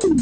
I'm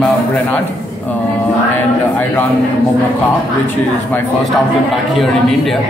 uh, Brenard uh, and I run Momoka, which is my first outlet back here in India.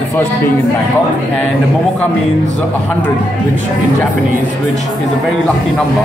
The first being in Bangkok. And Momoka means a hundred, which in Japanese, which is a very lucky number.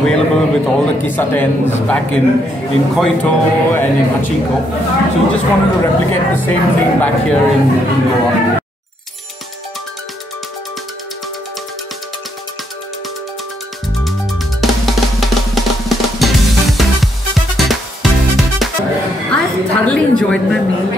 Available with all the kissatens back in, in Kyoto and in Hachiko. So we just wanted to replicate the same thing back here in, in Goa. Thoroughly enjoyed my meal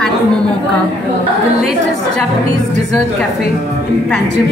at Momoka, the latest Japanese dessert cafe in Panjim.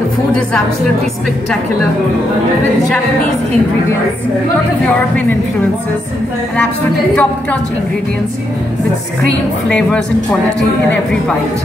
The food is absolutely spectacular with Japanese ingredients, lot of European influences, and absolutely top-notch ingredients with screen flavors and quality in every bite.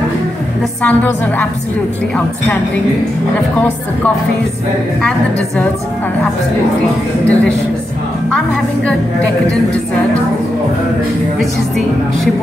The sandos are absolutely outstanding, and of course the coffees and the desserts are absolutely delicious. I'm having a decadent dessert,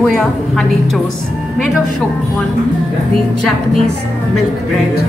Honey toast, made of shokupon, the Japanese milk bread,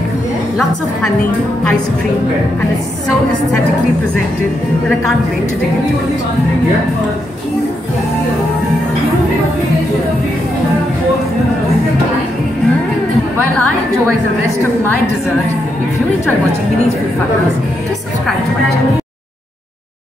lots of honey, ice cream, and it's so aesthetically presented that I can't wait to dig into it. Mm, While I enjoy the rest of my dessert, if you enjoy watching Mini's Food Fundas, please